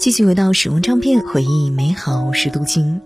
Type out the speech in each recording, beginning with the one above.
继续回到使用唱片，回忆美好是杜青。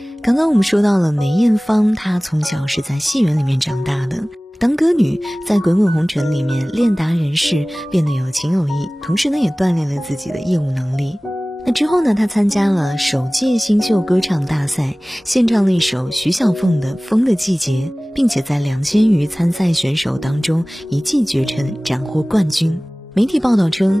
刚刚我们说到了梅艳芳，她从小是在戏园里面长大的，当歌女，在《滚滚红尘》里面练达人势，变得有情有义，同时呢也锻炼了自己的业务能力。那之后呢，她参加了首届新秀歌唱大赛，献唱了一首徐小凤的《风的季节》，并且在两千余参赛选手当中一骑绝尘，斩获冠军。媒体报道称，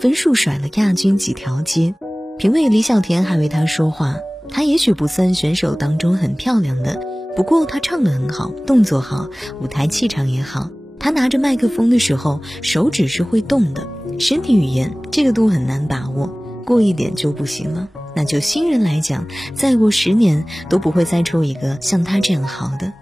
分数甩了亚军几条街。评委李小田还为她说话，她也许不算选手当中很漂亮的，不过她唱得很好，动作好，舞台气场也好。她拿着麦克风的时候，手指是会动的，身体语言这个度很难把握，过一点就不行了。那就新人来讲，再过十年都不会再出一个像他这样好的。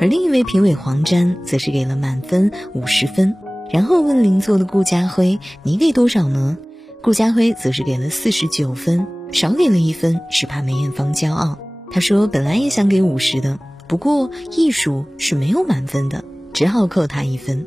而另一位评委黄沾则是给了满分五十分，然后问邻座的顾家辉：“你给多少呢？”顾家辉则是给了四十九分，少给了一分是怕梅艳芳骄傲。他说本来也想给五十的，不过艺术是没有满分的，只好扣他一分。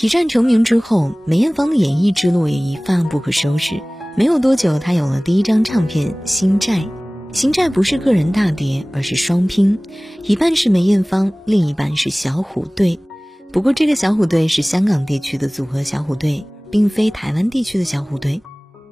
一战成名之后，梅艳芳的演艺之路也一发不可收拾。没有多久，她有了第一张唱片《心债》。《心债》不是个人大碟，而是双拼，一半是梅艳芳，另一半是小虎队。不过这个小虎队是香港地区的组合小虎队。并非台湾地区的小虎队，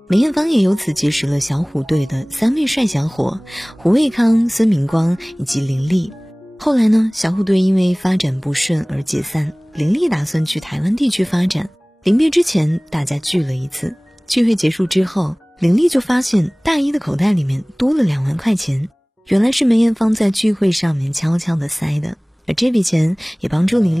梅艳芳也由此结识了小虎队的三位帅小伙胡卫康、孙明光以及林立。后来呢，小虎队因为发展不顺而解散，林立打算去台湾地区发展。临别之前，大家聚了一次。聚会结束之后，林立就发现大衣的口袋里面多了两万块钱，原来是梅艳芳在聚会上面悄悄的塞的。而这笔钱也帮助林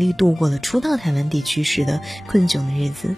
立度过了初到台湾地区时的困窘的日子。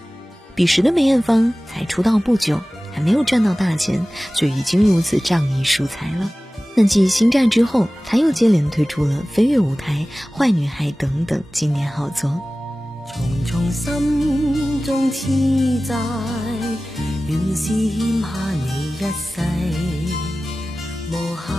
彼时的梅艳芳才出道不久，还没有赚到大钱，就已经如此仗义疏财了。那继《星战》之后，他又接连推出了《飞跃舞台》《坏女孩》等等经典好作。重重心中痴债，原是欠下你一世，无限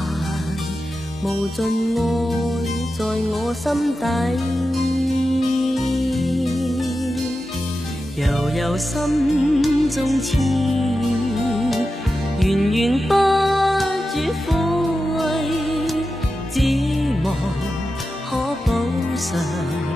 无尽爱在我心底。悠悠心中痴，源源不绝抚慰，只望可补偿。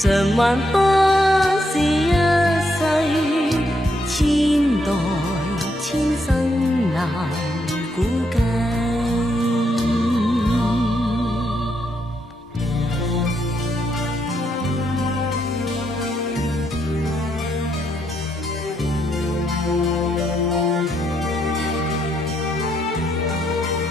偿还不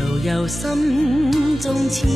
悠悠心中痴，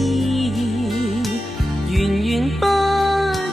源源不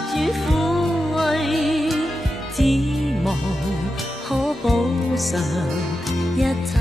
绝抚慰，只望可补偿一切。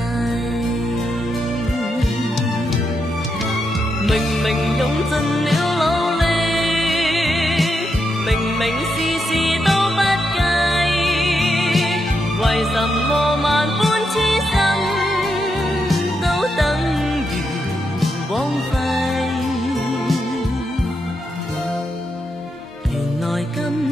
明明用尽了努力，明明事事。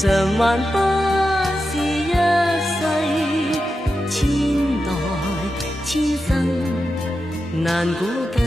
偿还不是一世，千代千生难估计。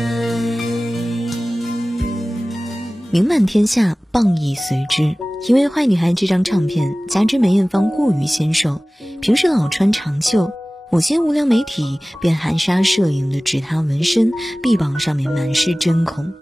名满天下，谤亦随之。因为《坏女孩》这张唱片，加之梅艳芳过于纤瘦，平时老穿长袖，某些无良媒体便含沙射影的指她纹身，臂膀上面满是针孔。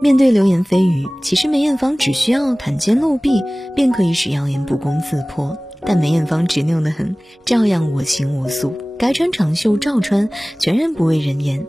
面对流言蜚语，其实梅艳芳只需要袒肩露臂，便可以使谣言不攻自破。但梅艳芳执拗得很，照样我行我素，该穿长袖照穿，全然不畏人言。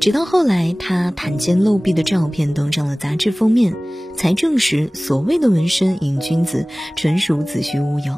直到后来，她袒肩露臂的照片登上了杂志封面，才证实所谓的纹身瘾君子纯属子虚乌有。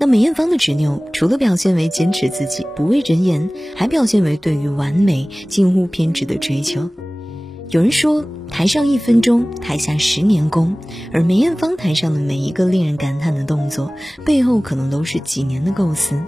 那梅艳芳的执拗，除了表现为坚持自己不畏人言，还表现为对于完美近乎偏执的追求。有人说，台上一分钟，台下十年功，而梅艳芳台上的每一个令人感叹的动作，背后可能都是几年的构思。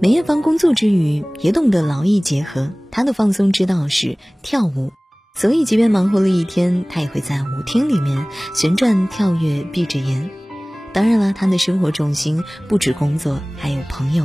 梅艳芳工作之余也懂得劳逸结合，她的放松之道是跳舞，所以即便忙活了一天，她也会在舞厅里面旋转跳跃，闭着眼。当然了，她的生活重心不止工作，还有朋友。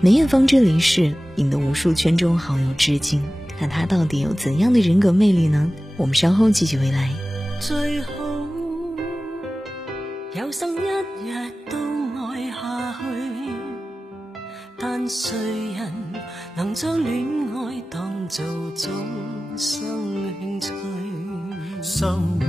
梅艳芳这离世，引得无数圈中好友致敬。那他到底有怎样的人格魅力呢？我们稍后继续回来。最好有生一日都爱下去，但谁人能将恋爱当做终生兴趣？生活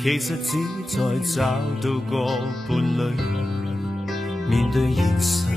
其实只在找到个伴侣，面对现实，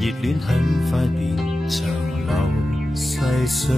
热恋很快变长。流细水，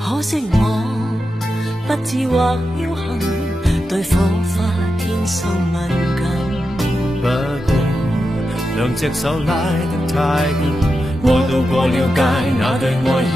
可惜我不智或侥幸，对火花天生敏感。不过两只手拉得太紧，爱到过了界那对爱人，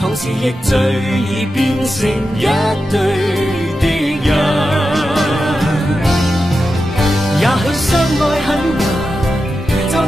同时亦最易变成一对敌人。也许相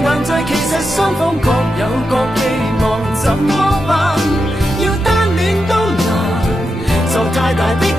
难，在其实双方各有各寄望。怎么办？要单恋都难，受太大的礼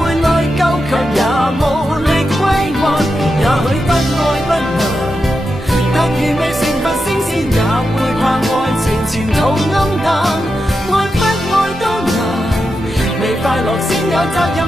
会内疚，却也无力归还。也许不爱不难，但如未成佛升仙，也会怕爱情前途暗淡。爱不爱都难，未快乐先有责任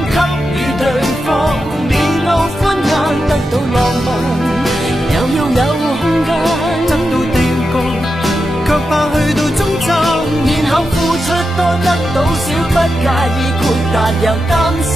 不介意豁达，又担心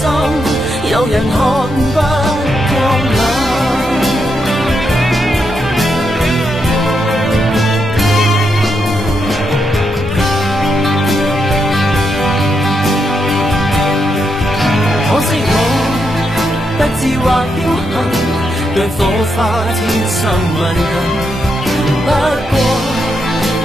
有人看不过眼。可惜我不智或侥幸，对火花天生敏感。不过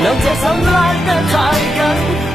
两只手拉得太紧。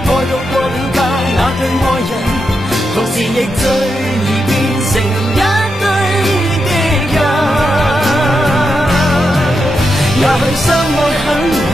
爱到过了，那对爱人，同时亦最易变成一对敌人。也许相爱很难，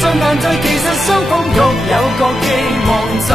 再难在其实双方各有各寄望，怎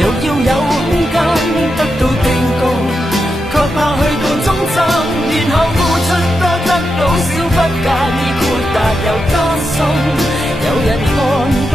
又要有空间，得到定局，却怕去到终站，然后付出多得到少，不介意豁达又担心，有人看不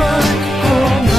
过眼。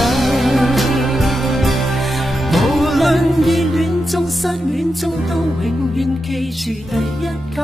无论热恋中。失恋中都永远记住第一届，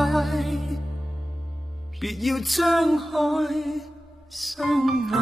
别要张开双眼。